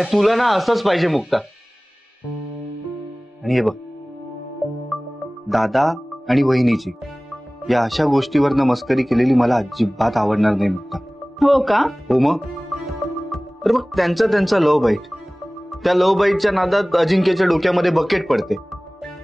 नाही तुला ना असंच पाहिजे मुक्ता. आणि हे बघ. दादा आणि वहिनीची या अशा गोष्टीवरनं मस्करी केलेली मला अजिबात आवडणार नाही मुक्ता. हो का? हो मग? तर मग त्यांचा त्यांचा लव बाईट. त्या लव बाईटच्या नादात अजिंक्यच्या डोक्यामध्ये बकेट पडते.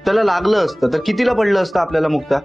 त्याला लागलं असतं तर कितीला पडलं असतं आपल्याला मुक्ता?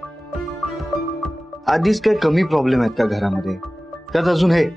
आधीच काही कमी प्रॉब्लेम आहेत का घरामध्ये? त्यात अजून हे.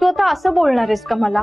तू आता असं बोलणार आहेस का मला?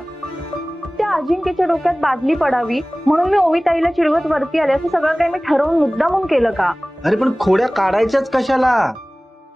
अजिंक्यच्या डोक्यात बादली पडावी म्हणून मी ओविताईला चिडवत वरती आले. असं सगळं काही मी ठरवून मुद्दामून केलं का? अरे पण खोड्या काढायच्याच कशाला?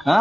हा?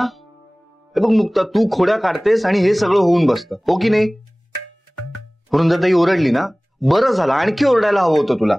हे बघ मुक्ता तू खोड्या काढतेस आणि हे सगळं होऊन बसतं. हो की नाही? वृंदाताई ओरडली ना? बरं झालं आणखी ओरडायला हवं होतं तुला.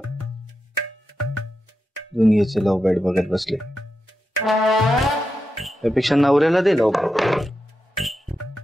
दुनियेचे लव बॅट बघत बसले. त्यापेक्षा नवऱ्याला दे लव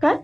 काय?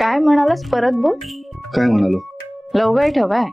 काय म्हणालास परत बोल? काय म्हणालो? लवगाई ठेवाय.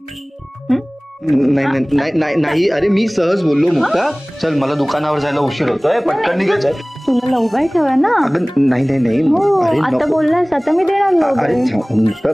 नाही नाही, नाही नाही नाही. अरे मी सहज बोललो मुक्ता. चल मला दुकानावर जायला उशीर होतोय. पटकन निघायचंय तुला लवगाई ठेवाय ना. अगं नाही नाही नाही. हो अरे आता नको. बोललास आता मी देणार अरे लवगाई मुक्ता,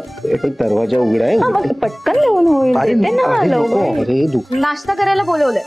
दरवाजा उघडा आहे हा, मग पटकन लिहून होईल. अरे देते ना अरे नको, लवगाई अरे दुख नाश्ता करायला बोलवलंय.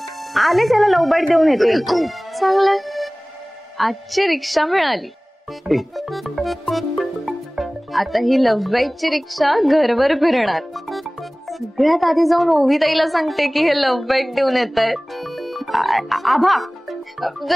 आले त्याला लवबाईट देऊन येते. चांगलं आजची रिक्षा मिळाली. ए, आता ही लव्हबाईकची रिक्षा घरभर फिरणार. सगळ्यात आधी जाऊन ओविताईला सांगते की हे लव्ह बाईक देऊन येत आहेत. आभा.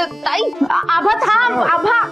ताई आभा थांब आभा.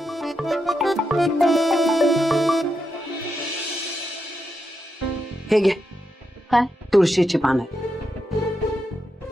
हे घे. काय? तुळशीची पानं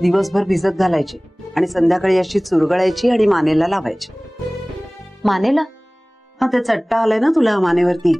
दिवसभर भिजत घालायची आणि संध्याकाळी अशी चुरगळायची आणि मानेला लावायची. मानेला? हा ते चट्टा आलाय ना तुला मानेवरती?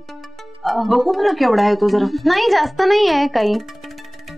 बघू बरं केवढा आहे तो जरा. नाही जास्त नाही आहे काही.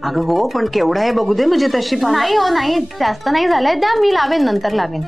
अगं हो पण केवढा आहे बघू दे म्हणजे तशी नाही हो नाही जास्त नाही झालंय. द्या मी लावेन नंतर लावेन.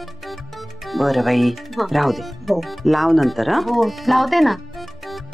बरं बाई हा. राहू दे. हो. लाव नंतर हा. हो लावते ना.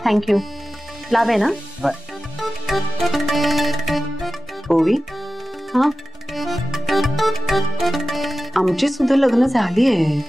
थँक्यू लावे ना. ओवी? हा? आमची सुद्धा लग्न झाली आहे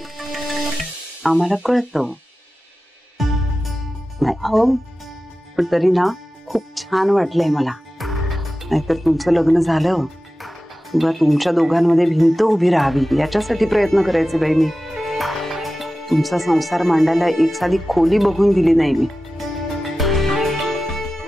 आम्हाला कळतं. नाही. अहो पण तरी ना खूप छान वाटलंय मला. नाहीतर तुमचं लग्न झालं. किंवा तुमच्या दोघांमध्ये भिंत उभी राहावी. याच्यासाठी प्रयत्न करायचे बाई मी. तुमचा संसार मांडायला एक साधी खोली बघून दिली नाही मी.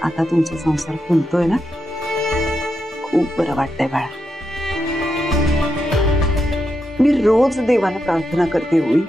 आता तुमचा संसार खुलतोय ना? खूप बरं वाटतंय बाळा. मी रोज देवाला प्रार्थना करते होई.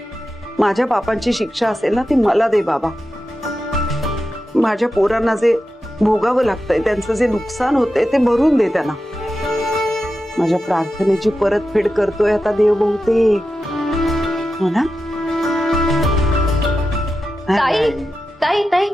माझ्या बापांची शिक्षा असेल ना ती मला दे बाबा. माझ्या पोरांना जे भोगावं लागतंय त्यांचं जे नुकसान होतंय ते भरून दे त्यांना. माझ्या प्रार्थनेची परतफेड करतोय आता देव बहुतेक हो ना? ताई ताई ताई.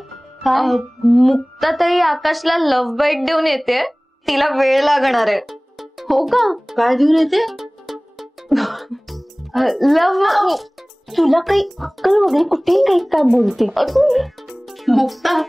अं, मुक्ताताई आकाशला लव्ह बाईट देऊन येते. तिला वेळ लागणार आहे. हो का? काय देऊन येते? लव्ह तुला काही अक्कल वगैरे कुठेही काही काय बोलते. मुक्ता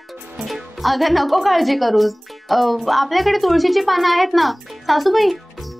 अगं नको काळजी करूस. अं, आपल्याकडे तुळशीची पानं आहेत ना. सासूबाई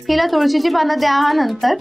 तिला तुळशीची पानं द्या हा नंतर.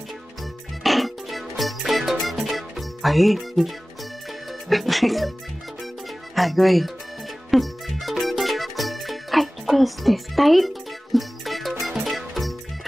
काय असतेस. ताई.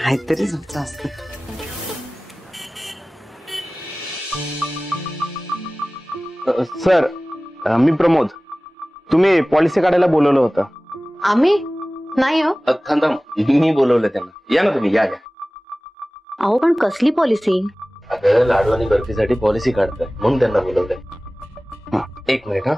काहीतरी असतं. अ, सर मी प्रमोद. तुम्ही पॉलिसी काढायला बोलवलं होतं. आम्ही? नाही हो. थांब थांब मी बोलवलं त्यांना. या ना तुम्ही या या. अहो पण कसली पॉलिसी अगं लाडू आणि बर्फीसाठी पॉलिसी काढताय. म्हणून त्यांना बोलवलंय. हा. एक मिनिट हा.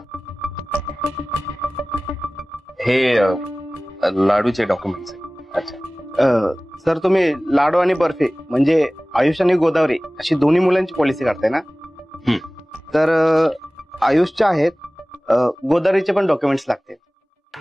हे अ, लाडूचे डॉक्युमेंट्स अच्छा. अ, सर तुम्ही लाडू आणि बर्फी म्हणजे आयुष आणि गोदावरी अशी दोन्ही मुलांची पॉलिसी काढताय ना? हं. तर अ, आयुषच्या आहेत अ, गोदावरीचे पण डॉक्युमेंट्स लागतील.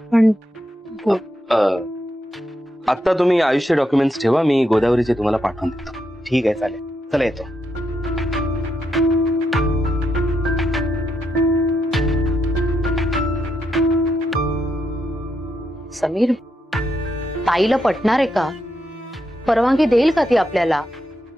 पण अ, आता तुम्ही आयुष्य डॉक्युमेंट्स ठेवा मी गोदावरीचे तुम्हाला पाठवून देतो. ठीक आहे चालेल. चला येतो. समीर ताईला पटणार आहे का? परवानगी देईल का ती आपल्याला?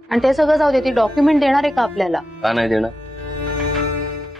आणि ते सगळं जाऊ दे ती डॉक्युमेंट देणार आहे का आपल्याला? का नाही देणार?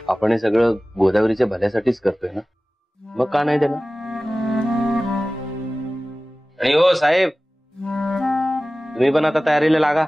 आपण हे सगळं गोदावरीच्या भल्यासाठीच करतोय ना? मग का नाही देणार आणि हो साहेब. तुम्ही पण आता तयारीला लागा.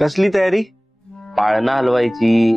कसली तयारी? पाळणा हलवायची.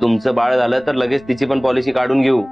तुमचं बाळ झालं तर लगेच तिची पण पॉलिसी काढून घेऊ.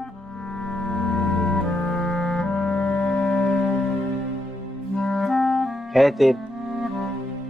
काय ते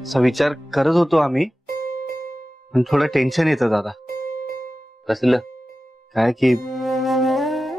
असा विचार करत होतो आम्ही. पण थोडं टेन्शन येतं दादा. कसलं? काय की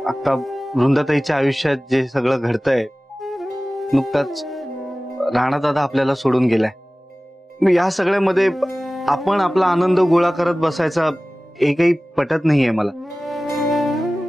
आता वृंदाताईच्या आयुष्यात जे सगळं घडतंय नुकताच राणा दादा आपल्याला सोडून गेलाय. या सगळ्यामध्ये आपण आपला आनंद गोळा करत बसायचा हे काही पटत नाहीये मला.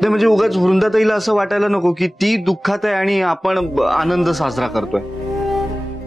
ते म्हणजे उगाच वृंदाताईला असं वाटायला नको की ती दुःखात आहे आणि आपण आनंद साजरा करतोय.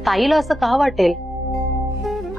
ताईला असं का वाटेल?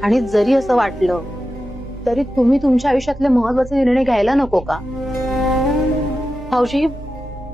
आणि जरी असं वाटलं तरी तुम्ही तुमच्या आयुष्यातले महत्त्वाचे निर्णय घ्यायला नको का? भाऊजी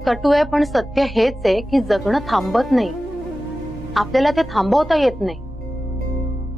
कटू आहे पण सत्य हेच आहे की जगणं थांबत नाही. आपल्याला ते थांबवता येत नाही.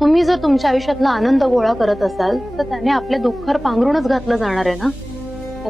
तुम्ही जर तुमच्या आयुष्यातला आनंद गोळा करत असाल तर त्याने आपल्या दुःखर पांघरूनच घातलं जाणार आहे ना?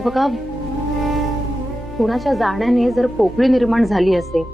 बघा कुणाच्या जाण्याने जर पोकळी निर्माण झाली असेल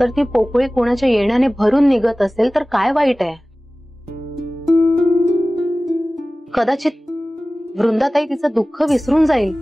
तर ती पोकळी कुणाच्या येण्याने भरून निघत असेल तर काय वाईट आहे? कदाचित वृंदाताई तिचं दुःख विसरून जाईल.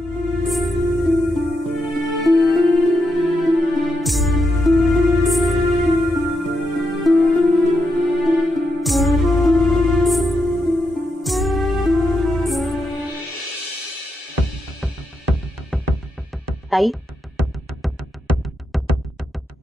ताई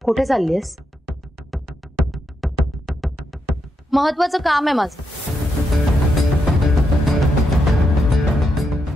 कुठे चाललीस महत्वाचं काम आहे माझं.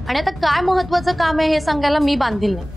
आणि आता काय महत्वाचं काम आहे हे सांगायला मी बांधील नाही.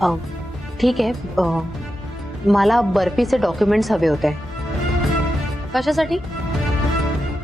अं, ठीक आहे. अं, मला बर्फीचे डॉक्युमेंट्स हवे होते. कशासाठी?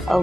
अं,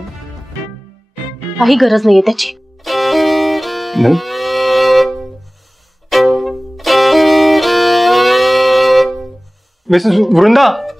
काही गरज नाहीये त्याची. मिसेस वृंदा!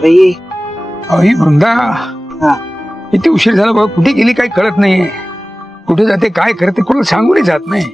बाई. अही वृंदा. हा. किती उशीर झाला बघ कुठे गेली काही कळत नाही. कुठे जाते काय करते कोणाला सांगूनही जात नाही.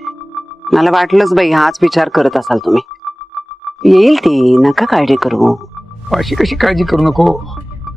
मला वाटलंच बाई हाच विचार करत असाल तुम्ही. येईल ती नका काळजी करू. अशी कशी काळजी करू नको?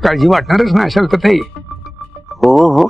काळजी वाटणारच ना अशाल तर हो हो.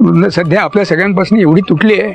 वृंदा सध्या आपल्या सगळ्यांपासून एवढी तुटली आहे.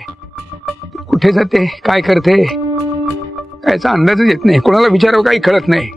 कुठे जाते काय करते? याचा अंदाजच येत नाही. कोणाला विचारावं काही कळत नाही.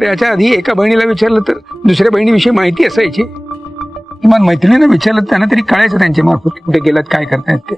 तर याच्या आधी एका बहिणीला विचारलं तर दुसऱ्या बहिणीविषयी माहिती असायची. किमान मैत्रिणीनं विचारलं त्यांना तरी कळायचं त्यांच्या मार्फत कुठे गेलात काय करतायत ते.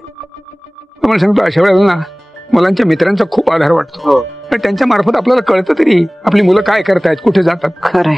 तुम्हाला सांगतो अशा वेळेला ना मुलांच्या मित्रांचा खूप आधार वाटतो. हो. पण त्यांच्या मार्फत आपल्याला कळतं तरी आपली मुलं काय करतायत कुठे जातात. खरंय.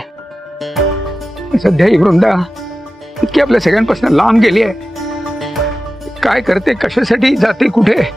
सध्या ही वृंदा इतकी आपल्या सगळ्यांपासून लांब गेली आहे. काय करते कशासाठी जाते कुठे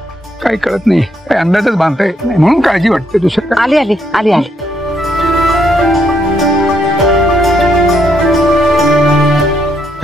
काही कळत नाही. काही अंदाजच बांधता येत नाही. म्हणून काळजी वाटते दुसरं काय आली आली आली आली.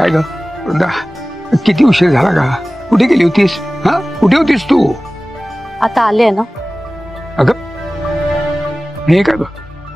काय ग? वृंदा किती उशीर झाला का कुठे गेली होतीस? हा? कुठे होतीस तू? आता आले ना. अगं हे काय ग?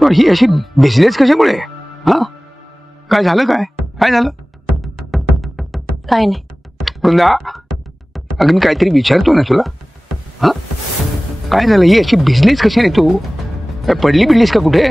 पण ही अशी भिजलेच कशामुळे? हा? काय झालं काय? काय झालं? काय नाही. वृंदा अगं मी काहीतरी विचारतो ना तुला. हा? काय झालं? ही अशी भिजलीस कशाने तू? काय पडली बिडलीस का कुठे?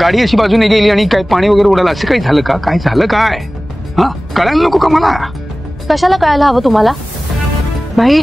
गाडी अशी बाजूने गेली आणि काय पाणी वगैरे उडालं? असं काही झालं का? काय झालं काय? हा कळायला नको का मला? कशाला कळायला हवं तुम्हाला? नाही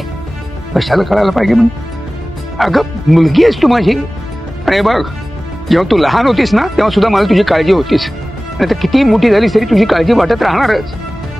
कशाला कळायला पाहिजे म्हणजे अगं मुलगी आहेस तू माझी. आणि हे बघ जेव्हा तू लहान होतीस ना तेव्हा सुद्धा मला तुझी काळजी होतीस. आता किती मोठी झालीस तरी तुझी काळजी वाटत राहणारच.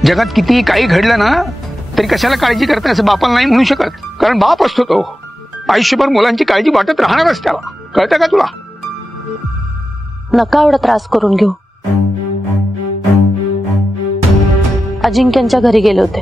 जगात किती काही घडलं ना तरी कशाला काळजी करते असं बापाला नाही म्हणू शकत. कारण बाप असतो तो. आयुष्यभर मुलांची काळजी वाटत राहणारच त्याला. कळतं का तुला? नका एवढा त्रास करून घेऊ. अजिंक्यांच्या घरी गेले होते.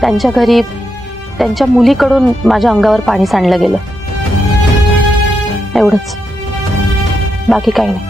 त्यांच्या घरी, त्यांच्या मुलीकडून माझ्या अंगावर पाणी सांडलं गेलं. एवढंच. बाकी काही नाही.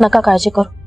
नका काळजी करू.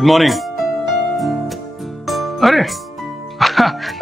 गुड मॉर्निंग अरे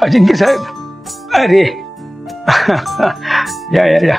अजिंक्य साहेब. अरे. या या या.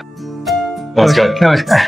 नमस्कार. नमस्कार.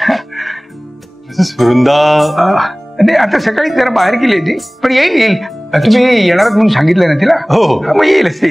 मिसेस वृंदा अह, नाही आता सकाळी जरा बाहेर गेली होती पण येईल येईल. तुम्ही येणार म्हणून सांगितलं ना तिला? हो, हो. हा, मग येईलच ती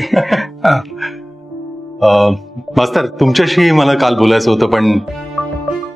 हा. अ, मास्तर तुमच्याशी मला काल बोलायचं होतं पण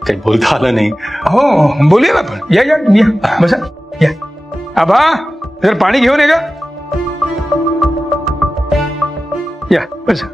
काही बोलता आलं नाही. हो बोलूया ना आपण. या या या. बसा. या. आबा. जर पाणी घेऊन ये का या बसा.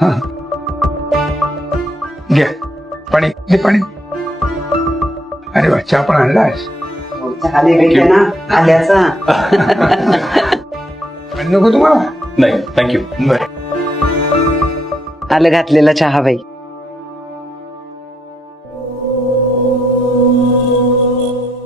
हा. घ्या. पाणी दे पाणी. अरे वा चहा पण आणलास नको तुम्हाला? नाही थँक्यू बरं आलं घातलेला चहा बाई.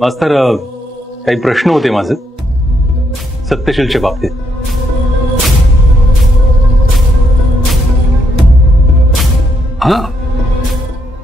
मास्तर काही प्रश्न होते माझे. सत्यशीलच्या बाबतीत. हा?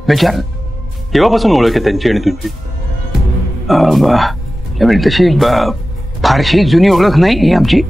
विचार. केव्हापासून ओळख आहे त्यांची आणि तुझी? तशी फारशी जुनी ओळख नाही ही आमची.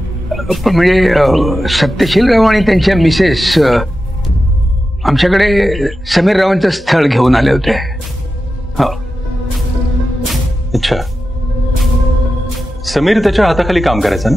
पण म्हणजे अं, सत्यशील राव आणि त्यांच्या मिसेस आमच्याकडे समीर रावांचं स्थळ घेऊन आले होते. अच्छा समीर त्याच्या हाताखाली काम करायचं ना?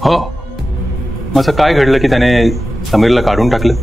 हो. असं काय घडलं की त्याने समीरला काढून टाकलं?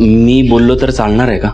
मी बोललो तर चालणार आहे का?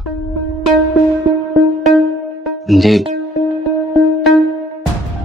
म्हणजे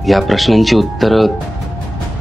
या प्रश्नांची उत्तरं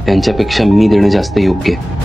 त्यांच्यापेक्षा मी देणं जास्त योग्य आहे.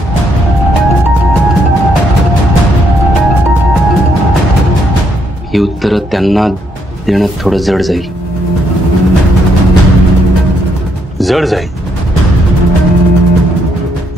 ही उत्तरं त्यांना देणं थोडं जड जाईल. जड जाईल?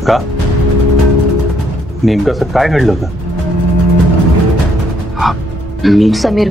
का? नेमकं असं काय घडलं होतं? मी समीर.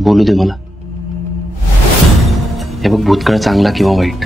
बोलू दे मला. हे बघ भूतकाळ चांगला किंवा वाईट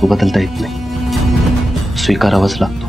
तो बदलता येत नाही. स्वीकारावाच लागतो.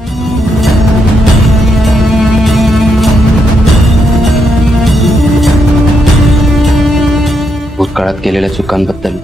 भूतकाळात केलेल्या चुकांबद्दल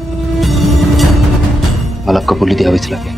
मला कबुली द्यावीच लागेल.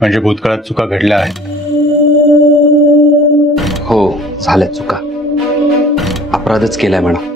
म्हणजे भूतकाळात चुका घडल्या आहेत? हो झाल्या चुका. अपराधच केलाय म्हणा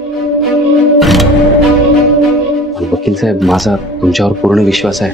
वकील साहेब माझा तुमच्यावर पूर्ण विश्वास आहे.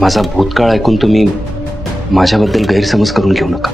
माझा भूतकाळ ऐकून तुम्ही माझ्याबद्दल गैरसमज करून घेऊ नका.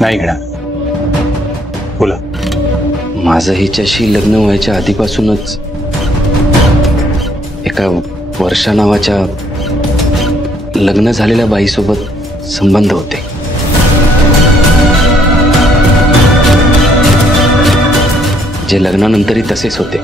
नाही घेणार. बोला. माझं हिच्याशी लग्न व्हायच्या आधीपासूनच एका वर्षा नावाच्या लग्न झालेल्या बाईसोबत संबंध होते. जे लग्नानंतरही तसेच होते.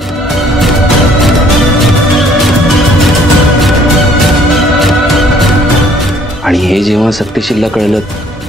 आणि हे जेव्हा सत्यशीलला कळलं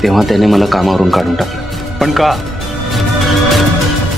तेव्हा त्याने मला कामावरून काढून टाकलं. पण का?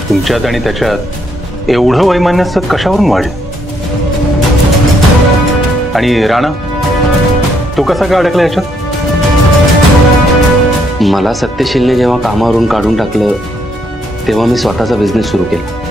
तुमच्यात आणि त्याच्यात एवढं वैमान्यस्य कशावरून वाढलं? आणि राणा तो कसा काय अडकला याच्यात? मला सत्यशीलने जेव्हा कामावरून काढून टाकलं तेव्हा मी स्वतःचा बिझनेस सुरू केला.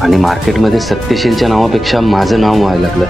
आणि मार्केटमध्ये सत्यशीलच्या नावापेक्षा माझं नाव व्हायला लागलं.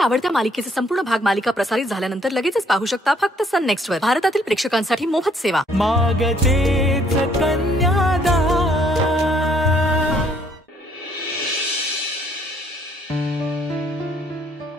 आपल्या आवडत्या मालिकेचे संपूर्ण भाग मालिका प्रसारित झाल्यानंतर लगेचच पाहू शकता फक्त सन नेक्स्ट वर. भारतातील प्रेक्षकांसाठी मोफत सेवा. मागतेच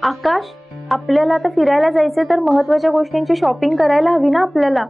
आकाश आपल्याला आता फिरायला जायचंय तर महत्त्वाच्या गोष्टींची शॉपिंग करायला हवी ना आपल्याला?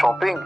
शॉपिंग?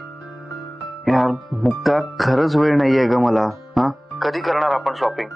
यार मुक्ता खरंच वेळ नाहीये ग मला हा? कधी करणार आपण शॉपिंग?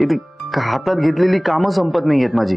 इथे हातात घेतलेली कामं संपत नाहीयेत माझी.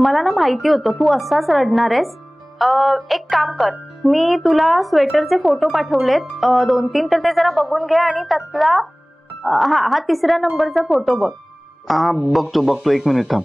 मला ना माहिती होतं तू असाच रडणार आहेस. अं, एक काम कर. मी तुला स्वेटरचे फोटो पाठवलेत. अं, दोन तीन तर ते जरा बघून घे आणि त्यातला हा हा तिसऱ्या नंबरचा फोटो बघ. हा बघतो बघतो. एक मिनिट थांब.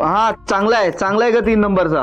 हा चांगला आहे चांगला आहे का तीन नंबरचा.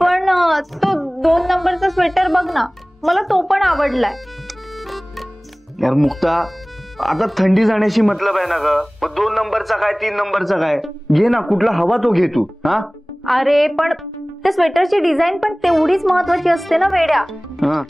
पण तो दोन नंबरचा स्वेटर बघ ना. मला तो पण आवडलाय. यार मुक्ता आता थंडी जाण्याशी मतलब आहे ना ग? मग दोन नंबरचा काय तीन नंबरचा काय? घे ना कुठला हवा तो घे तू हा? अरे पण त्या स्वेटरची डिझाईन पण तेवढीच महत्वाची असते ना वेड्या? हा.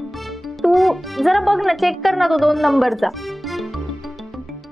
तू जरा बघ ना चेक कर ना तो दोन नंबरचा.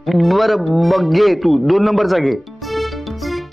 बर बघ घे तू दोन नंबरचा घे.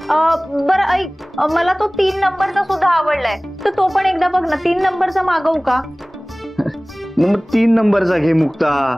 अं, बरं ऐक अं, मला तो तीन नंबरचा सुद्धा आवडलाय. तर तो पण एकदा बघ ना तीन नंबरचा मागवू का? मग तीन नंबरचा घे मुक्ता.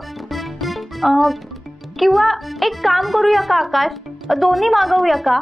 अं, किंवा एक काम करूया का आकाश? दोन्ही मागवूया का?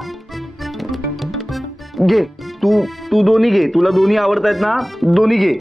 घे. तू तू दोन्ही घे. तुला दोन्ही आवडतायत ना? दोन्ही घे.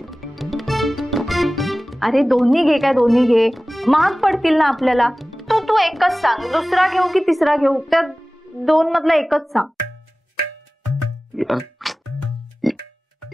अरे दोन्ही घे काय दोन्ही घे. महाग पडतील ना आपल्याला. तू तू एकच सांग. दुसरा घेऊ की तिसरा घेऊ? त्या दोन मधला एकच सांग. यार,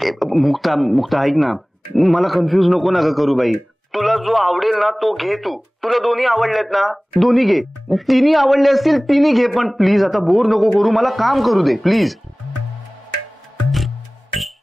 ए, मुक्ता मुक्ता ऐक ना. मला कन्फ्युज नको ना ग करू बाई. तुला जो आवडेल ना तो घे तू. तुला दोन्ही आवडलेत ना? दोन्ही घे. तिन्ही आवडले असतील तिन्ही घे पण प्लीज आता बोर नको करू. मला काम करू दे प्लीज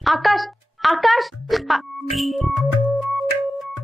आकाश आकाश!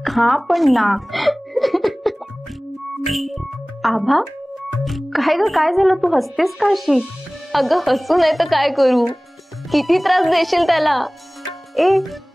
हा पण ना. आभा काय ग काय झालं? तू हसतेस का अशी? अगं हसू नाही तर काय करू? किती त्रास देशील त्याला? ए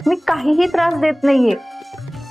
मी काहीही त्रास देत नाहीये.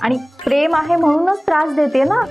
आणि प्रेम आहे म्हणूनच त्रास देते ना?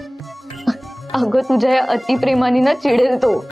अगं तुझ्या या अतिप्रेमाने ना चिडेल तो.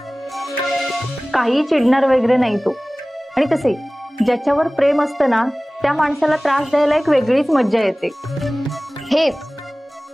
काही चिडणार वगैरे नाही तो. आणि तसे ज्याच्यावर प्रेम असतं ना त्या माणसाला त्रास द्यायला एक वेगळीच मज्जा येते. हेच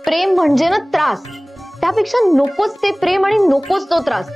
प्रेम म्हणजे ना त्रास. त्यापेक्षा नकोच ते प्रेम आणि नकोच तो त्रास.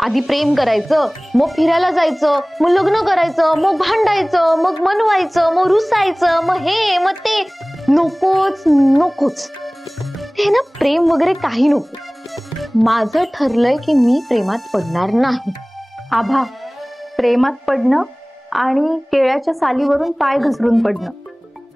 आधी प्रेम करायचं मग फिरायला जायचं मग लग्न करायचं मग भांडायचं मग मनवायचं मग रुसायचं मग हे मग ते. नकोच नकोच. हे ना प्रेम वगैरे काही नको. माझं ठरलंय की मी प्रेमात पडणार नाही. आभा प्रेमात पडणं आणि केळ्याच्या सालीवरून पाय घसरून पडणं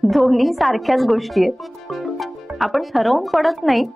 दोन्ही सारख्याच गोष्टी आहेत. आपण ठरवून पडत नाही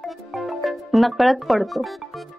नकळत पडतो.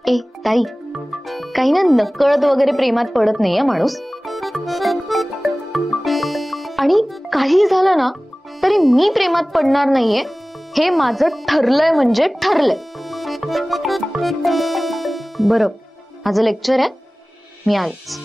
ए ताई काही ना नकळत वगैरे प्रेमात पडत नाहीये माणूस. आणि काही झालं ना तरी मी प्रेमात पडणार नाहीये. हे माझं ठरलंय म्हणजे ठरलंय. बरं माझं लेक्चर आहे. मी आलेच.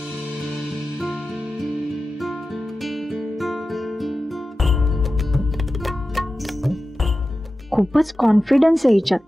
खूपच कॉन्फिडन्स आहे हिच्यात.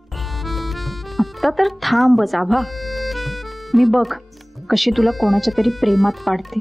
आत्ता तर थांबच आभा मी बघ कशी तुला कोणाच्या तरी प्रेमात पाडते.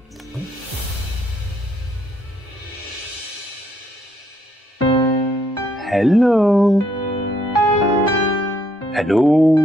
हॅलो हॅलो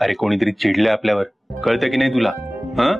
अरे, कोणीतरी चिडले आपल्यावर. कळतं की नाही तुला? हा?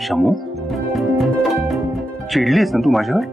शमू? चिडलीस ना तू माझ्यावर?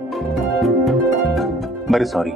बरं सॉरी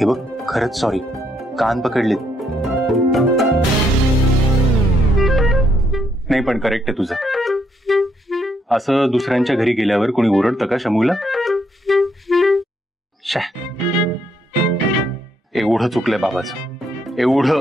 हे बघ, खरंच सॉरी कान पकडलेत. नाही, पण करेक्ट आहे तुझं. असं दुसऱ्यांच्या घरी गेल्यावर कोणी ओरडतं का शमूला? शा. एवढं चुकलंय बाबाचं. एवढं.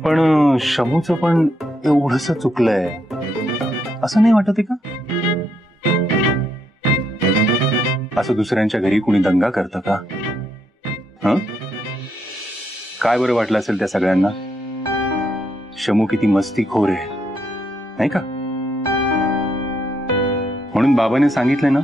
पण शमूचं पण एवढस चुकलंय. असं नाही वाटत आहे का? असं दुसऱ्यांच्या घरी कुणी दंगा करतं का? हं? काय बरं वाटलं असेल त्या सगळ्यांना? शमू किती मस्तीखोर आहे. नाही का? म्हणून बाबाने सांगितलं ना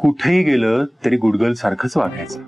कुठेही गेलं तरी गुडगल सारखंच वागायचं.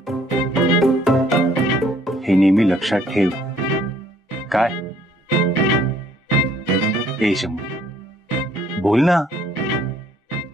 हे नेहमी लक्षात ठेव. काय? ए शमू बोल ना.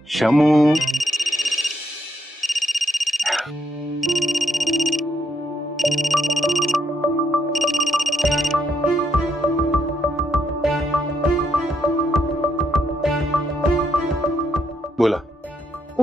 शमू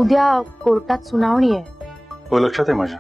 उद्या कोर्टात सुनावणी आहे. हो लक्षात आहे माझ्या.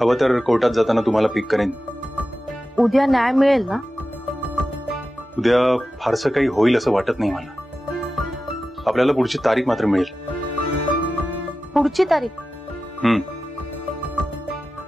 हवं तर कोर्टात जाताना तुम्हाला पिक करेन. उद्या न्याय मिळेल ना? उद्या फारसं काही होईल असं वाटत नाही मला. आपल्याला पुढची तारीख मात्र मिळेल. पुढची तारीख? हम्म.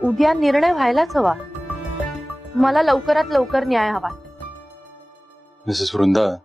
उद्या निर्णय व्हायलाच हवा. मला लवकरात लवकर न्याय हवा. मिसेस वृंदा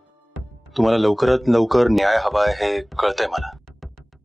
तुम्हाला लवकरात लवकर न्याय हवा आहे हे कळतंय मला.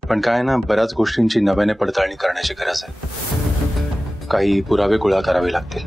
पण काय ना, बऱ्याच गोष्टींची नव्याने पडताळणी करण्याची गरज आहे. काही पुरावे गोळा करावे लागतील.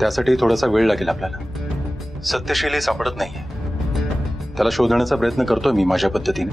त्यासाठी थोडासा वेळ लागेल आपल्याला. सत्यशील सापडत नाहीये. त्याला शोधण्याचा प्रयत्न करतोय मी माझ्या पद्धतीने.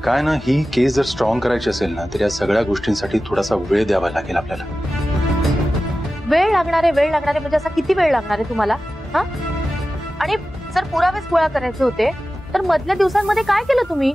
काय ना, ही केस जर स्ट्रॉंग करायची असेल ना, तर या सगळ्या गोष्टींसाठी थोडासा वेळ द्यावा लागेल आपल्याला. वेळ लागणारे वेळ लागणारे, म्हणजे असा किती वेळ लागणार आहे तुम्हाला? हा? आणि जर पुरावेच गोळा करायचे होते तर मधल्या दिवसांमध्ये काय केलं तुम्ही?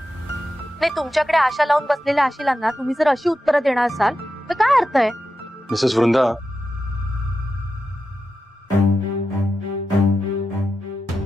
नाही तुमच्याकडे आशा लावून बसलेल्या आशिलांना तुम्ही जर अशी उत्तरं देणार असाल तर काय अर्थ आहे? मिसेस वृंदा.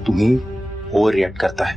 तुम्ही ओव्हर रिॲक्ट करताय.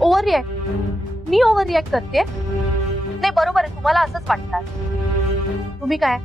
ओव्हर रिॲक्ट मी ओव्हर रिॲक्ट करते? नाही बरोबर आहे तुम्हाला असंच वाटतं. तुम्ही काय?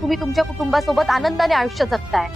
तुम्ही तुमच्या कुटुंबासोबत आनंदाने आयुष्य जगताय.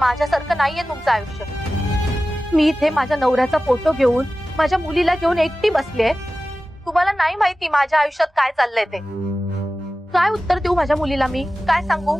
माझ्यासारखं नाहीये तुमचं आयुष्य. मी इथे माझ्या नवऱ्याचा फ़ोटो घेऊन माझ्या मुलीला घेऊन एकटी बसलीये तुम्हाला नाही माहिती माझ्या आयुष्यात काय चाललंय ते. काय उत्तर देऊ माझ्या मुलीला मी? काय सांगू?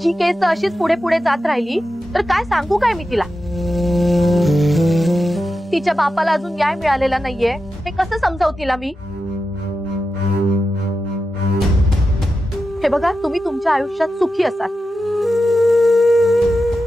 ही केस अशीच पुढे पुढे जात राहिली तर काय सांगू काय मी तिला? तिच्या बापाला अजून न्याय मिळालेला नाहीये. हे कसं समजावू तिला मी? हे बघा तुम्ही तुमच्या आयुष्यात सुखी असाल.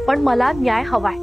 पण मला न्याय हवाय.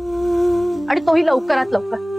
आणि तोही लवकरात लवकर.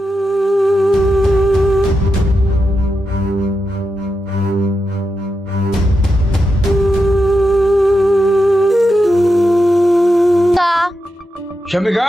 शमिका?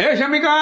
ए शमिका!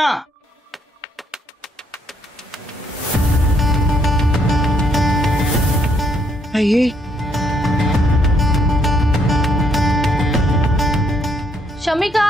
शमिका!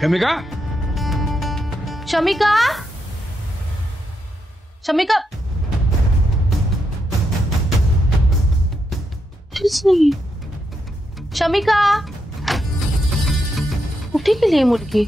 शमिका? शमिका! शमिका कुठेच नाहीये शमिका कुठे गेली ही मुलगी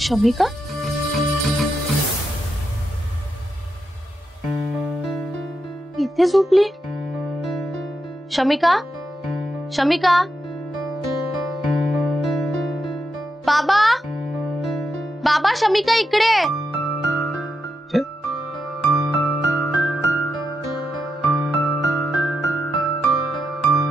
शमिका इथे झोपली शमिका शमिका बाबा? बाबा शमिका इकडे.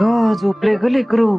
ग झोपले ग लेकरू.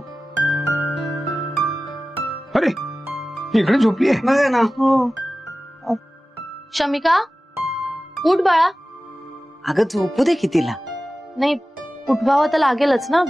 अरे इकडे झोपली आहे. ना हो. शमिका उठ बाळा. अगं झोपू दे की तिला. नाही उठवावं तर लागेलच ना.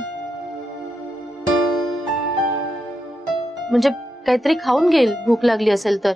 म्हणजे काहीतरी खाऊन घेईल भूक लागली असेल तर.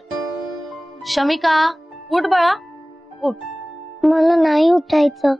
शमिका उठ बाळा. मला नाही उठायचं.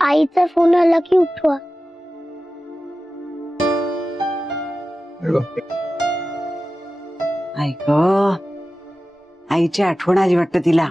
आईचा फोन आला की उठवा. ऐक आईची आठवण आली वाटतं तिला.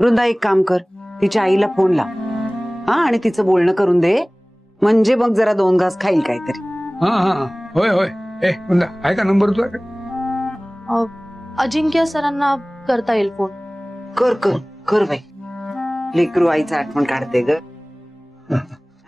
वृंदा एक काम कर. तिच्या आईला फोन लाव. हा आणि तिचं बोलणं करून दे. म्हणजे मग जरा दोन घास खाईल काहीतरी. हा हा होय होय. ए आहे का नंबर अजिंक्य सरांना करता येईल फोन कर कर कर बाई. लेकरू आईचं आठवण काढते ग.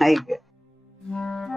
ऐक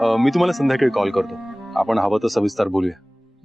अ, मी तुम्हाला संध्याकाळी कॉल करतो. आपण हवं तर सविस्तर बोलूया.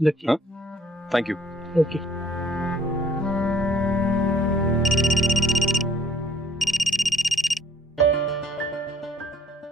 नक्की. Thank you okay.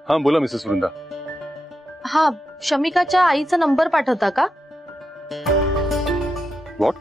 हा बोला मिसेस वृंदा. हा शमिकाच्या आईचा नंबर पाठवता का? What?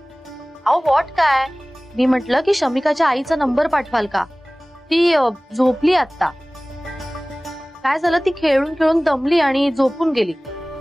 अहो वॉट काय? मी म्हटलं की शमिकाच्या आईचा नंबर पाठवाल का? ती अ, झोपली आता काय झालं ती खेळून खेळून दमली आणि झोपून गेली.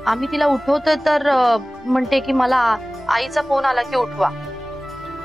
आम्ही तिला उठवतोय तर अ, म्हणते की मला आईचा फोन आला की उठवा.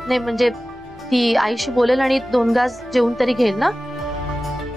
नाही म्हणजे ती आईशी बोलेल आणि दोन गास जेवून तरी घेईल ना?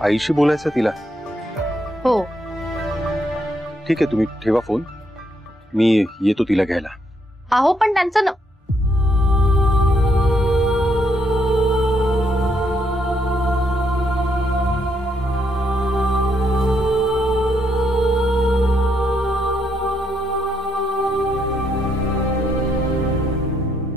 आईशी बोलायचं तिला? हो. ठीक आहे तुम्ही ठेवा फोन. मी येतो तिला घ्यायला. अहो पण त्यांचं न-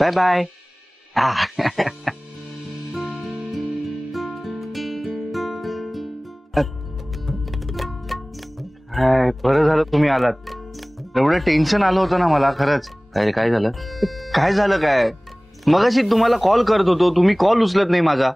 बाय बाय. काय बरं झालं तुम्ही आलात. एवढं टेन्शन आलं होतं ना मला खरंच. काय रे काय झालं? काय झालं काय? मगाशी तुम्हाला कॉल करत होतो तुम्ही कॉल उचलत नाही माझा.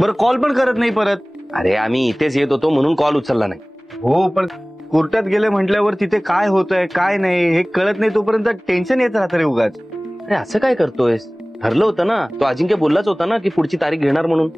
बरं कॉल पण करत नाही परत. अरे आम्ही इथेच येत होतो म्हणून कॉल उचलला नाही. हो पण कोर्टात गेले म्हटल्यावर तिथे काय होतंय काय नाही हे कळत नाही तोपर्यंत टेन्शन येत राहतं रे उगाच. अरे असं काय करतोयस? ठरलं होतं ना तो अजिंक्य बोललाच होता ना की पुढची तारीख घेणार म्हणून.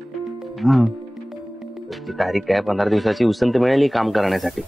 पुढची तारीख काय पंधरा दिवसाची उसंत मिळाली काम करण्यासाठी.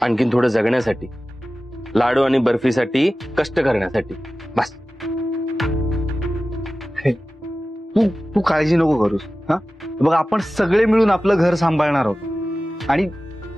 आणखीन थोडं जगण्यासाठी लाडू आणि बर्फीसाठी कष्ट करण्यासाठी. बस. तू तू काळजी नको करूस हा? बघ आपण सगळे मिळून आपलं घर सांभाळणार आहोत. आणि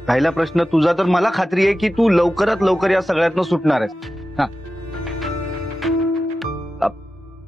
राहिला प्रश्न तुझा तर मला खात्री आहे की तू लवकरात लवकर या सगळ्यातनं सुटणार आहेस. हा.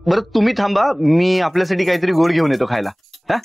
बरं तुम्ही थांबा मी आपल्यासाठी काहीतरी गोड घेऊन येतो खायला हा?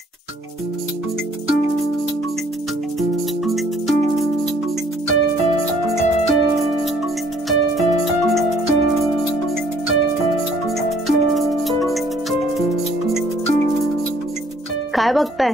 काय बघताय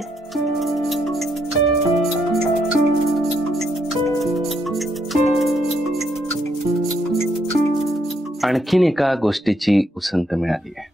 आणखीन एका गोष्टीची उसंत मिळाली आहे.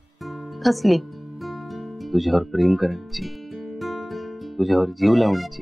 कसली? तुझ्यावर प्रेम करण्याची तुझ्यावर जीव लावण्याची.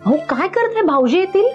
अहो काय करताय भाऊजी येतील?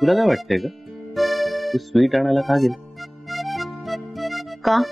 तुला काय वाटतंय का तू स्वीट आणायला का गेला? का?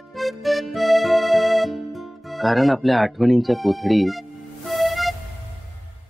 कारण आपल्या आठवणींच्या कोथडीत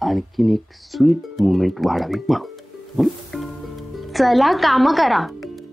आणखीन एक स्वीट मुमेंट वाढावी म्हणून. चला काम करा.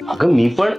अगं मी पण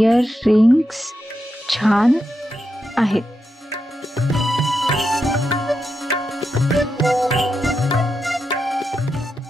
इयर रिंग्स छान आहेत.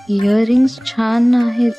इयरिंग्स छान आहेत.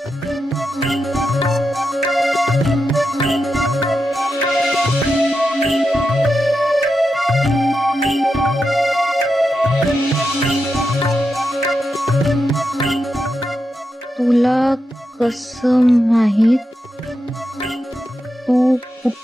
तुला कसं माहित?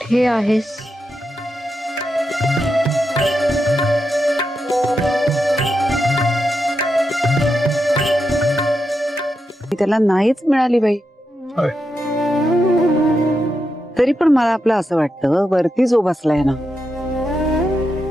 कुठे आहेस त्याला नाहीच मिळाली बाई. होय. तरी पण मला आपलं असं वाटतं वरती जो बसलाय ना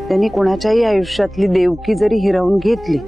त्यांनी कोणाच्याही आयुष्यातली देवकी जरी हिरावून घेतली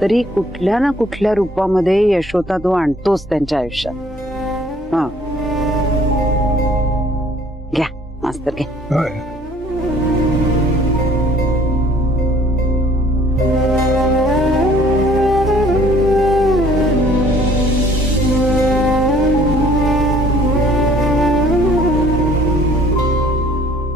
तरी कुठल्या ना कुठल्या रूपामध्ये यशोता तो आणतोच त्यांच्या आयुष्यात. हा. मास्तर घ्या होय.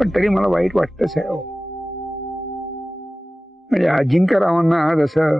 पण तरी मला वाईट वाटतच आहे हो. म्हणजे म्हणजे अजिंक्यरावांना जसं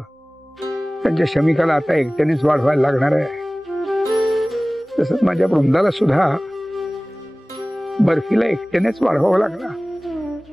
त्यांच्या शमिकाला आता एकट्यानेच वाढवायला लागणार आहे तसंच माझ्या वृंदाला सुद्धा बर्फीला एकट्यानेच वाढवावं लागणार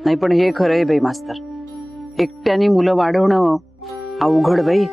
नाही पण हे खरंय बाई मास्तर. एकट्याने मुलं वाढवणं अवघड बाई.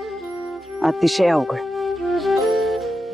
अतिशय अवघड.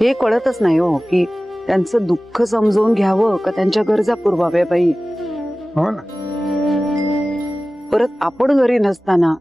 हे कळतच नाही हो की त्यांचं दुःख समजून घ्यावं का त्यांच्या गरजा पुरवाव्या बाई? हो ना. परत आपण घरी नसताना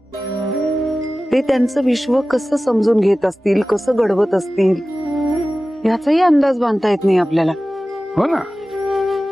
ते त्यांचं विश्व कसं समजून घेत असतील कसं घडवत असतील याचाही अंदाज बांधता येत नाही आपल्याला. हो ना.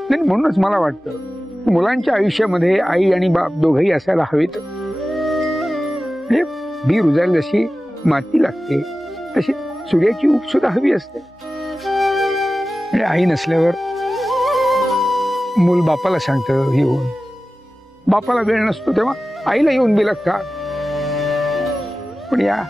नाही म्हणूनच मला वाटतं मुलांच्या आयुष्यामध्ये आई आणि बाप दोघही असायला हवेत. म्हणजे बी रुजायला जशी माती लागते तशी सूर्याची ऊब सुद्धा हवी असते. म्हणजे आई नसल्यावर मूल बापाला सांगतं येऊन बापाला वेळ नसतो तेव्हा आईला येऊन बिलक का पण या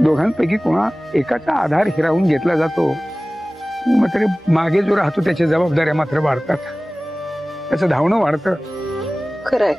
दोघांपैकी कोणा एकाचा आधार हिरावून घेतला जातो. मग तरी मागे जो राहतो त्याच्या जबाबदाऱ्या मात्र वाढतात. त्याचं धावणं वाढतं. खरंय.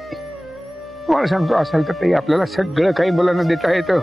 तुम्हाला सांगतो असाल तर ताई आपल्याला सगळं काही मुलांना देता येतं.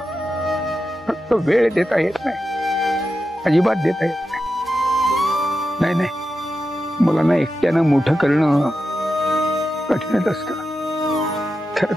फक्त वेळ देता येत नाही. अजिबात देता येत नाही. नाही नाही. मुलांना एकट्यानं मोठं करणं कठीणच असतं. खरं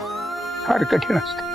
फार कठीण असतं.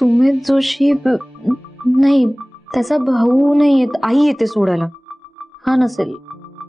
सुमित जोशी ब- नाही त्याचा भाऊ नाही येत आई येते सोडायला. हा नसेल.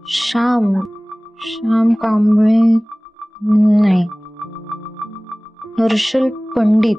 श्याम श्याम कांबळे नाही. हर्षल पंडित.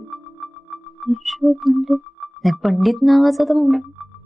हर्षल पंडित? नाही पंडित नावाचा तर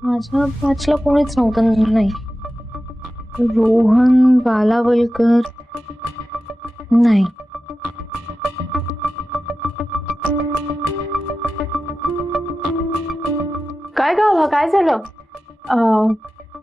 माझ्या बॅचला कोणीच नव्हतं नाही. रोहन बालावलकर नाही. काय गाव काय झालं?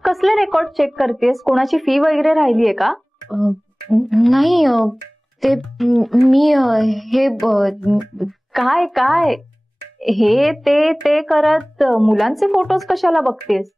कसले रेकॉर्ड चेक करतेस? कोणाची फी वगैरे राहिली आहे का नाही ते म- हे काय काय? हे ते ते करत मुलांचे फोटोज कशाला बघतेस?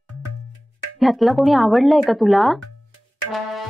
ह्यातला कोणी आवडलंय का तुला?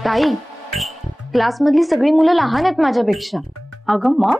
ताई क्लासमधली सगळी मुलं लहान आहेत माझ्यापेक्षा. अगं मग?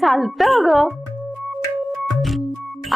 चालतं अगं.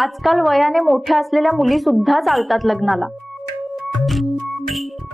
आजकाल वयाने मोठ्या असलेल्या मुली सुद्धा चालतात लग्नाला.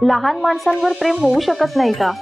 लहान माणसांवर प्रेम होऊ शकत नाही का?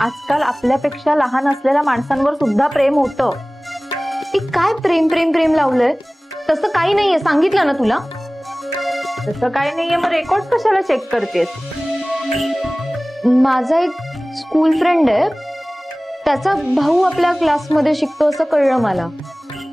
आजकाल आपल्यापेक्षा लहान असलेल्या माणसांवर सुद्धा प्रेम होतं. ते काय प्रेम प्रेम प्रेम लावलंय? तसं काही नाहीये सांगितलं ना तुला? तसं काही नाहीये मग रेकॉर्ड कशाला चेक करतेस? माझा एक स्कूल फ्रेंड आहे. त्याचा भाऊ आपल्या क्लासमध्ये शिकतो असं कळलं मला.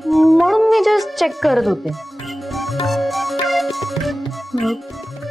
म्हणून मी जस्ट चेक करत होते.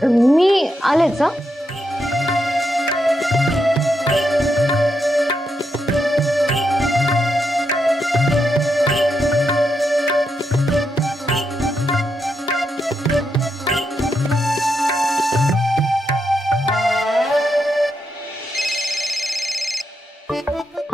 मी आलेच हा.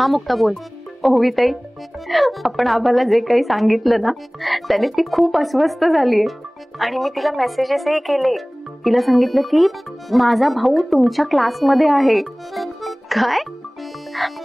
मुक्ता बोल. ओविताई आपण आम्हाला जे काही सांगितलं ना त्याने ती खूप अस्वस्थ झालीये. आणि मी तिला मेसेजेसही केले. तिला सांगितलं की माझा भाऊ तुमच्या क्लासमध्ये आहे. काय?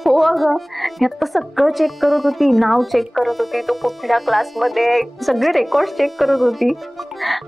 हो अगं. ती आता सगळं चेक करत होती नाव चेक करत होती तो कुठल्या क्लासमध्ये सगळे रेकॉर्ड चेक करत होती.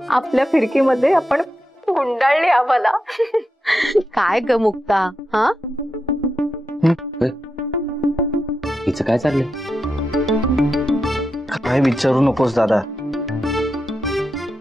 आपल्या फिरकीमध्ये आपण गुंडाळली आम्हाला. काय ग मुक्ता हा? हिचं काय चाललंय? काय विचारू नकोस दादा.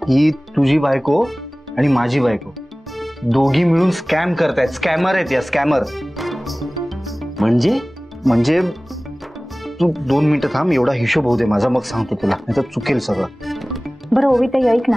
ही तुझी बायको आणि माझी बायको. दोघी मिळून स्कॅम करतायत. स्कॅमर आहेत या स्कॅमर. म्हणजे? म्हणजे तू दोन मिनिटं थांब एवढा हिशोब होऊ दे माझा मग सांगतो तुला. नाही तर चुकेल सगळं. बरं ओवी ते ऐक ना.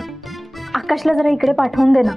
आकाशला जरा इकडे पाठवून दे ना.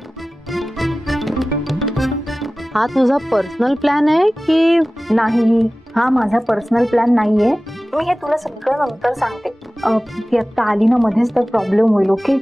हा तुझा पर्सनल प्लॅन आहे की नाही हा माझा पर्सनल प्लॅन नाहीये. मी हे तुला सगळं नंतर सांगते. अं, ती आता आली ना मध्येच तर प्रॉब्लेम होईल ओके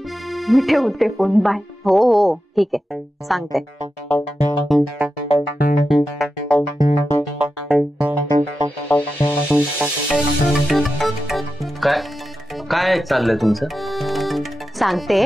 मी ठेवते फोन बाय हो हो ठीक आहे. सांगते. काय काय चाललंय तुमचं? सांगते.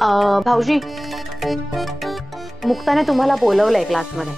अं, भाऊजी मुक्ताने तुम्हाला बोलवलंय क्लासमध्ये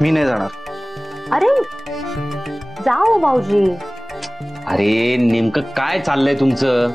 मी नाही जाणार. अरे जाओ भाऊजी. अरे नेमकं काय चाललंय तुमचं?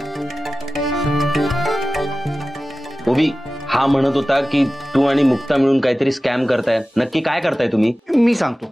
ओबी हा म्हणत होता की तू आणि मुक्ता मिळून काहीतरी स्कॅम करताय. नक्की काय करताय तुम्ही? मी सांगतो.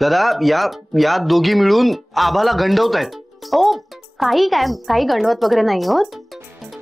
दादा या या दोघी मिळून आभाला गंडवतायत. ओ काही काय काही गणवत वगैरे नाही होत.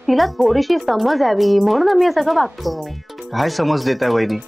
तिला थोडीशी समज यावी म्हणून आम्ही हे सगळं वागतो. काय समज देत आहे वहिनी?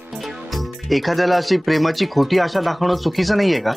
एखाद्याला अशी प्रेमाची खोटी आशा दाखवणं चुकीचं नाहीये का?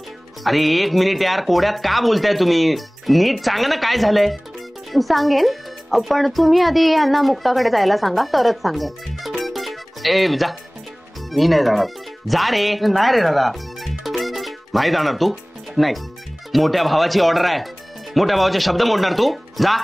अरे एक मिनिट यार कोड्यात का बोलताय तुम्ही? नीट सांगा ना काय झालंय? सांगेन. पण तुम्ही आधी यांना मुक्ताकडे जायला सांगा तरच सांगेन. ए जा. मी नाही जाणार. जा रे. नाही रे दादा. नाही जाणार तू? नाही. मोठ्या भावाची ऑर्डर आहे. मोठ्या भावाचे शब्द मोडणार तू? जा.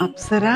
अप्सरा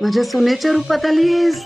माझ्या सुनेच्या रूपात आलीस.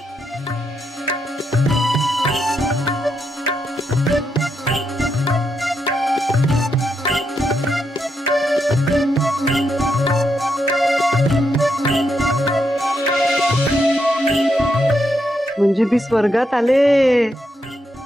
म्हणजे मी स्वर्गात आले.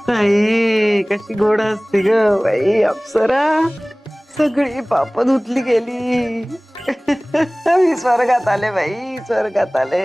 बाई कशी गोड असते ग. बाई अप्सरा. सगळी पाप धुतली गेली. मी स्वर्गात आले बाई स्वर्गात आले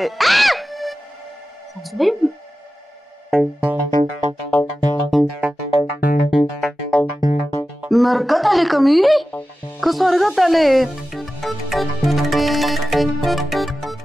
नरकात आले का मी का स्वर्गात आले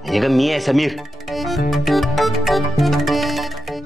हे ग मी आहे समीर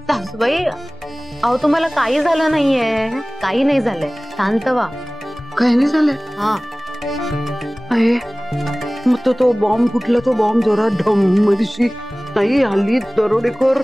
सासूबाई अहो तुम्हाला काही झालं नाहीये काही नाही झालंय शांत व्हा। काही नाही झालं? हा। मग तो तो बॉम्ब फुटला तो बॉम्ब जोरात ढम दिवशी नाही हल्ली दरोडेखोर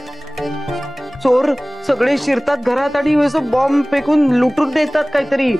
चोर सगळे शिरतात घरात आणि असं बॉम्ब फेकून लुटून देतात काहीतरी.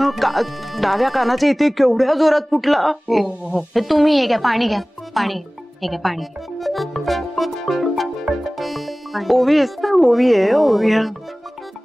का- डाव्या कानाच्या इथे केवढ्या जोरात फुटला? हे तुम्ही हे घ्या पाणी घ्या पाणी हे घ्या पाणी. ओवी आहेस ना ओवी आहे ओवी आहे.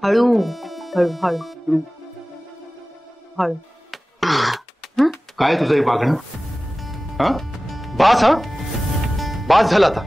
हळू हळू हळू. हळू. काय तुझं हे वागणं? हा? बास हा? बास झाला आता.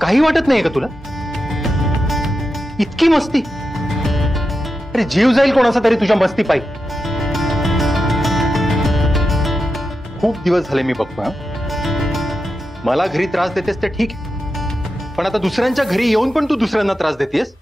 काही वाटत नाही का तुला? इतकी मस्ती. अरे जीव जाईल कोणाचा तरी तुझ्या मस्ती पायी. खूप दिवस झाले मी बघतो मला घरी त्रास देतेस ते ठीक आहे. पण आता दुसऱ्यांच्या घरी येऊन पण तू दुसऱ्यांना त्रास देतेस?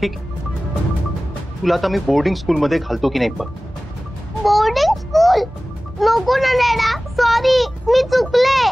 ठीक. तुला आता मी बोर्डिंग स्कूलमध्ये घालतो की नाही बघ. बोर्डिंग स्कूल नको ना डॅडा सॉरी मी चुकले.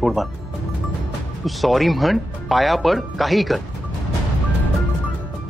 गुडमान तू सॉरी म्हण पाया पड काही कर.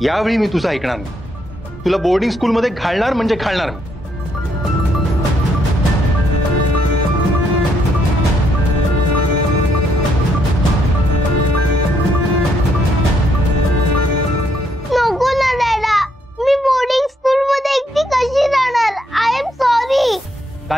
यावेळी मी तुझं ऐकणार नाही. तुला बोर्डिंग स्कूलमध्ये घालणार म्हणजे घालणार मी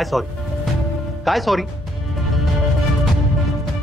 काय सॉरी काय सॉरी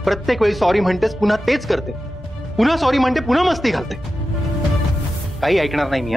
प्रत्येक वेळी सॉरी म्हणतेस पुन्हा तेच करते. पुन्हा सॉरी म्हणते पुन्हा मस्ती घालते. काही ऐकणार नाही मी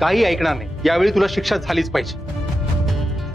काही ऐकणार नाही. यावेळी तुला शिक्षा झालीच पाहिजे.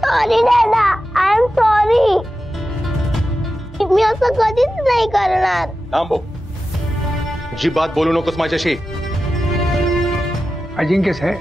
सॉरी डॅडा आय एम सॉरी मी असं कधीच नाही करणार. थांबो अजिबात बोलू नकोस माझ्याशी. अजिंक्य साहेब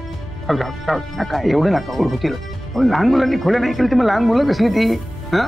अहो, राव, राव, नका एवढं नका तिला अहो, लहान मुलांनी खोल्या नाही तर मग लहान मुलं कसली ती हा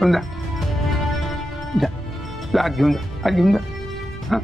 जा जा जा, घेऊन जा हा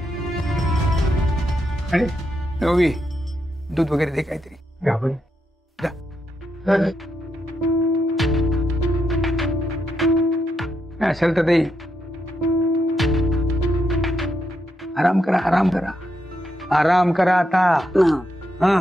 दूध वगैरे दे काहीतरी घाबरून जा तर ते आराम करा आराम करा आराम करा आता हा।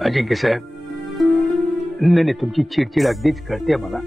अजिंक्य साहेब नाही नाही तुमची चिडचिड अगदीच कळते मला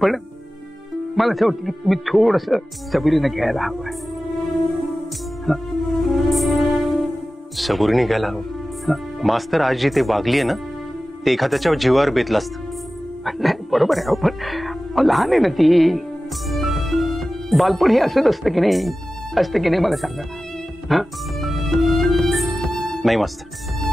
पण मला असं वाटतं की तुम्ही थोडस सबुरीनं घ्यायला हवं सबुरीने घ्यायला हवं मास्तर आज जी ते वागलीये ना? ते एखाद्याच्या जीवावर बेतलं असतं. नाही बरोबर आहे पण लहान आहे ना ती. बालपण हे असंच असतं की नाही? असतं की नाही मला सांगा? हा? नाही मास्तर.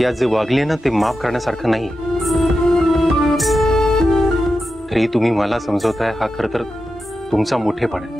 या जे वागले ना ते माफ़ करण्यासारखं नाही. तरी तुम्ही मला समजवताय हा खर तर तुमचा मोठेपण आहे.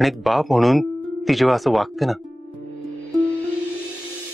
आणि एक बाप म्हणून ती जेव्हा असं वागते ना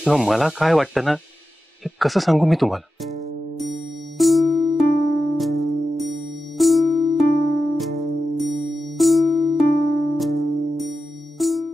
किंवा मला काय वाटतं ना हे कसं सांगू मी तुम्हाला?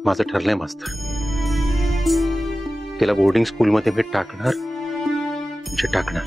माझं ठरलंय मास्तर. तिला बोर्डिंग स्कूलमध्ये मी टाकणार म्हणजे टाकणार.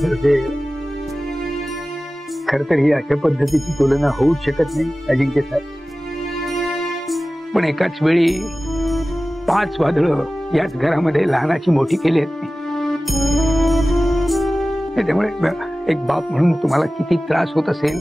म्हणजे खर तर ही अशा पद्धतीची तुलना होऊच शकत नाही अजिंक्य साहेब. पण एकाच वेळी पाच वादळ याच घरामध्ये लहानाची मोठी केली आहेत त्यामुळे एक बाप म्हणून तुम्हाला किती त्रास होत असेल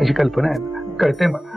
याची कल्पना आहे कळते मला.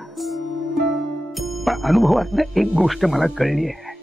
पण अनुभवात एक गोष्ट मला कळली आहे.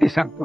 ती सांगतो.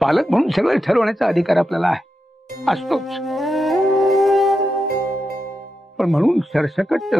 पालक म्हणून सगळं ठरवण्याचा अधिकार आपल्याला आहे. असतोच. पण म्हणून सरसकट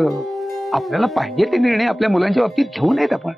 आपल्याला पाहिजे ते निर्णय आपल्या मुलांच्या बाबतीत घेऊ नयेत आपण.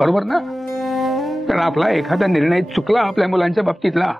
बरोबर ना? कारण आपला एखादा निर्णय चुकला आपल्या मुलांच्या बाबतीतला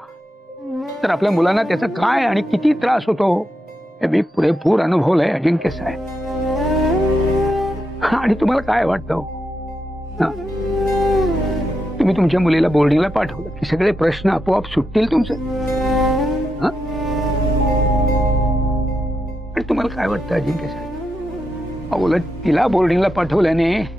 तर आपल्या मुलांना त्याचा काय आणि किती त्रास होतो हे मी पुरेपूर अनुभवलंय अजिंक्य साहेब. हा, आणि तुम्हाला काय वाटतं हो? हा. तुम्ही तुमच्या मुलीला बोर्डिंगला पाठवलं की सगळे प्रश्न आपोआप सुटतील तुमचे? हा? आणि तुम्हाला काय वाटतं अजिंक्य साहेब? उलट तिला बोर्डिंगला पाठवल्याने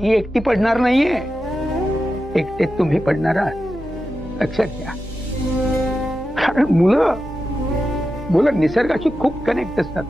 ती एकटी पडणार नाहीये. एकटे तुम्ही पडणार आहात. लक्षात घ्या. कारण मुलं मुलं निसर्गाशी खूप कनेक्ट असतात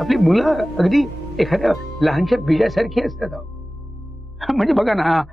आपली मुलं अगदी एखाद्या लहानशा बीजासारखी असतात म्हणजे बघा ना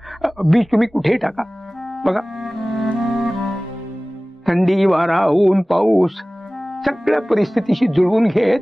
बीज तुम्ही कुठेही टाका. बघा. थंडी वारा ऊन पाऊस सगळ्या परिस्थितीशी जुळवून घेत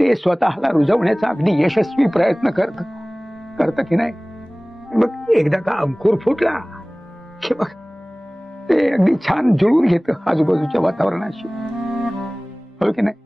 ते स्वतःला रुजवण्याचा अगदी यशस्वी प्रयत्न करत करत की नाही? मग एकदा का अंकुर फुटला की मग ते अगदी छान जुळवून घेत आजूबाजूच्या वातावरणाशी. हो की नाही?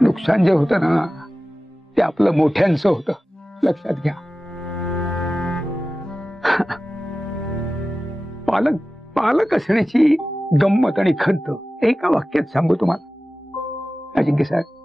नुकसान जे होतं ना ते आपलं मोठ्यांचं होतं. लक्षात घ्या. पालक पालक असण्याची गंमत आणि खंत एका वाक्यात सांगू तुम्हाला. अजिंक्य साहेब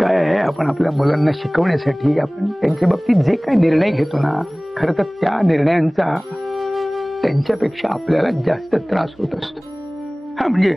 काय आहे आपण आपल्या मुलांना शिकवण्यासाठी आपण त्यांच्या बाबतीत जे काही निर्णय घेतो ना खर तर त्या निर्णयांचा त्यांच्यापेक्षा आपल्याला जास्त त्रास होत असतो. हा म्हणजे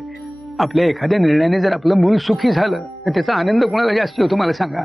आपल्या एखाद्या निर्णयाने जर आपलं मूल सुखी झालं तर त्याचा आनंद कोणाला जास्त होतो मला सांगा?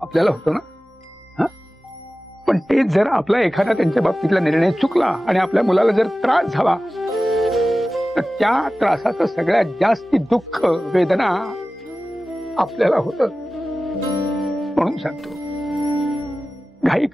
आपल्याला होतो ना? हा? पण तेच जर आपला एखादा त्यांच्या बाबतीतला निर्णय चुकला आणि आपल्या मुलाला जर त्रास झाला तर त्या त्रासाचं सगळ्यात जास्ती दुःख वेदना आपल्याला होत. म्हणून सांगतो. घाई